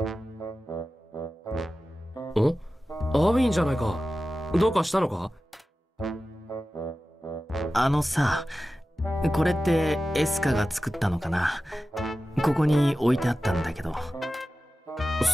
ん？アウィンじゃないか。どうかしたのか？あのさこれってエスカが作ったのかな？ここに置いてあったんだけど。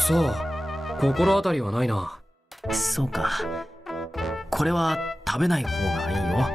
そう。心当たりはないな。そうか。これは食べない方がいいよ。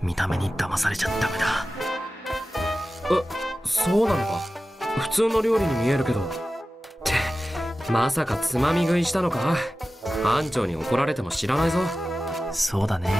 見た目に騙されちゃダメだ。えそうなのか？普通の料理に見えるけどまさかつまみ食いしたのか？班長に怒られても知らないぞ。そうだね。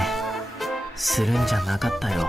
するんじゃなかったよ。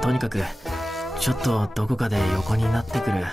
とにかくちょっとどこかで横になってくる。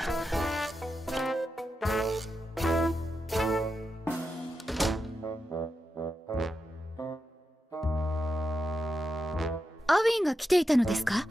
アウィンが来ていたのですか？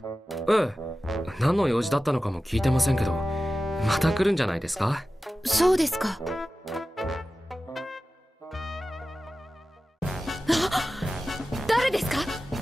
ええ。何の用事だったのかも聞いてませんけどまた来るんじゃないですか？そうですか。あ誰ですか？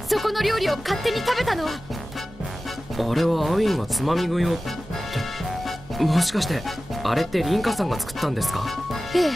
そこの料理を勝手に食べたのは。あれはアウィンがつまみ食いをってもしかしてあれってリンカさんが作ったんですか？ええ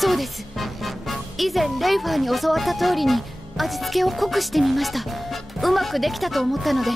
そうです。以前レイファーに教わった通りに味付けを濃くしてみました。うまくできたと思ったので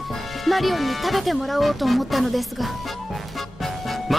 マリオンに食べてもらおうと思ったのですが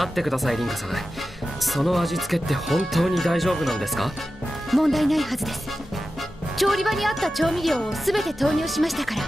待ってくださいリンカさん。その味付けって本当に大丈夫なんですか？問題ないはずです。調理場にあった調味料を全て投入しましたから。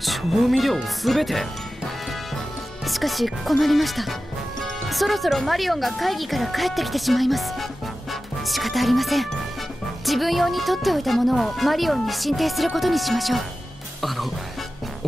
調味料全て？しかし困りました。そろそろマリオンが会議から帰ってきてしまいます。仕方ありません。自分用に取っておいたものをマリオンに進呈することにしましょう。あの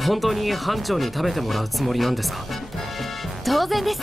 本当に班長に食べてもらうつもりなんですか？当然です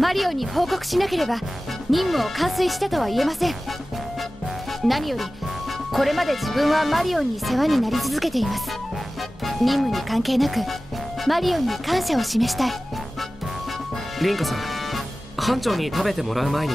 マリオンに報告しなければ任務を完遂したとは言えません。何よりこれまで自分はマリオンに世話になり続けています。任務に関係なくマリオンに感謝を示したい。リンカさん班長に食べてもらう前に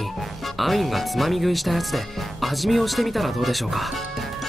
アウィンがつまみ食いしたやつで味見をしてみたらどうでしょうか？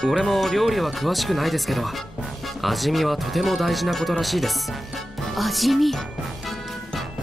俺も料理は詳しくないですけど味見はとても大事なことらしいです。味見？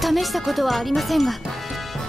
試したことはありませんが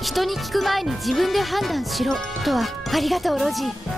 人に聞く前に自分で判断しろとはありがとうロジー。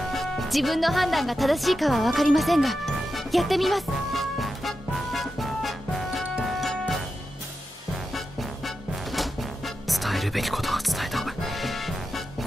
自分の判断が正しいかは分かりませんがやってみます。伝えるべきことは伝えた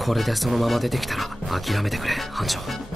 これでそのまま出てきたら諦めてくれ班長。